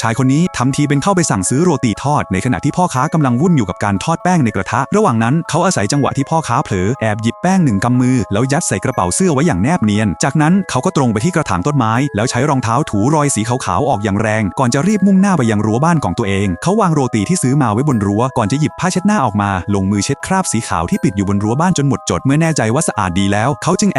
ชายคนนี้ทำทีเป็นเข้าไปสั่งซื้อโรตีทอด ในขณะที่พ่อค้ากำลังวุ่นอยู่กับการทอดแป้งในกระทะ ระหว่างนั้นเขาอาศัยจังหวะที่พ่อค้าเผลอแอบหยิบแป้งหนึ่งกำมือ แล้วยัดใส่กระเป๋าเสื้อไว้อย่างแนบเนียน จากนั้นเขาก็ตรงไปที่กระถางต้นไม้ แล้วใช้รองเท้าถูรอยสีขาวๆออกอย่างแรง ก่อนจะรีบมุ่งหน้าไปยังรั้วบ้านของตัวเอง เขาวางโรตีที่ซื้อมาไว้บนรั้ว ก่อนจะหยิบผ้าเช็ดหน้าออกมา ลงมือเช็ดคราบสีขาวที่ปิดอยู่บนรั้วบ้านจนหมดจด เมื่อแน่ใจว่าสะอาดดีแล้ว เขาจึงแ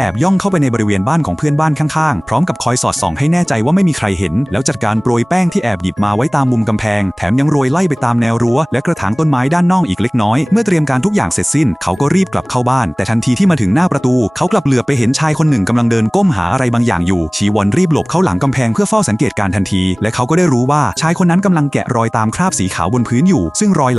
อบย่องเข้าไปในบริเวณบ้านของเพื่อนบ้านข้างๆ พร้อมกับคอยสอดส่องให้แน่ใจว่าไม่มีใครเห็น แล้วจัดการโปรยแป้งที่แอบหยิบมาไว้ตามมุมกำแพง แถมยังโรยไล่ไปตามแนวรั้ว และกระถางต้นไม้ด้านนอกอีกเล็กน้อย เมื่อเตรียมการทุกอย่างเสร็จสิ้น เขาก็รีบกลับเข้าบ้าน แต่ทันทีที่มาถึงหน้าประตู เขากลับเหลือไปเห็นชายคนหนึ่งกำลังเดินก้มหาอะไรบางอย่างอยู่ ชีวอนรีบหลบเข้าหลังกำแพงเพื่อเฝ้าสังเกตการทันที และเขาก็ได้รู้ว่าชายคนนั้นกำลังแกะรอยตามคราบสีขาวบนพื้นอยู่ ซึ่งรอยเ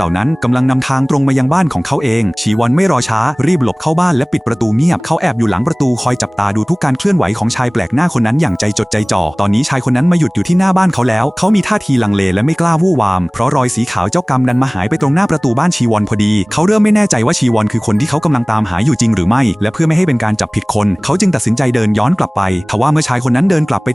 หล่านั้นกำลังนำทางตรงมายังบ้านของเขาเอง ชีวอนไม่รอช้า รีบหลบเข้าบ้านและปิดประตูเงียบ เขาแอบอยู่หลังประตูคอยจับตาดูทุกการเคลื่อนไหวของชายแปลกหน้าคนนั้นอย่างใจจดใจจ่อ ตอนนี้ชายคนนั้นมาหยุดอยู่ที่หน้าบ้านเขาแล้ว เขามีท่าทีลังเลและไม่กล้าวู่วาม เพราะรอยสีขาวเจ้ากรรมดันมาหายไปตรงหน้าประตูบ้านชีวอนพอดี เขาเริ่มไม่แน่ใจว่าชีวอนคือคนที่เขากำลังตามหาอยู่จริงหรือไม่ และเพื่อไม่ให้เป็นการจับผิดคน เขาจึงตัดสินใจเดินย้อนกลับไป ทว่าเมื่อชายคนนั้นเดินกลับไป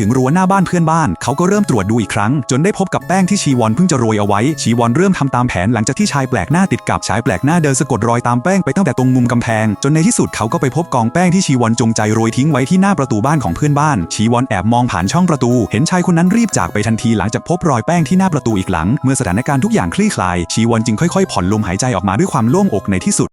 ถึงรั้วหน้าบ้านเพื่อนบ้าน เขาก็เริ่มตรวจดูอีกครั้ง จนได้พบกับแป้งที่ชีวอนเพิ่งจะโรยเอาไว้ ชีวอนเริ่มทำตามแผนหลังจากที่ชายแปลกหน้าติดกับชายแปลกหน้าเดินสะกดรอยตามแป้งไปตั้งแต่ตรงมุมกำแพง จนในที่สุดเขาก็ไปพบกองแป้งที่ชีวอนจงใจโรยทิ้งไว้ที่หน้าประตูบ้านของเพื่อนบ้าน ชีวอนแอบมองผ่านช่องประตู เห็นชายคนนั้นรีบจากไปทันทีหลังจากพบรอยแป้งที่หน้าประตูอีกหลัง เมื่อสถานการณ์ทุกอย่างคลี่คลายชีวอนจึงค่อยๆ ผ่อนลมหายใจออกมาด้วยความโล่งอกในที่สุด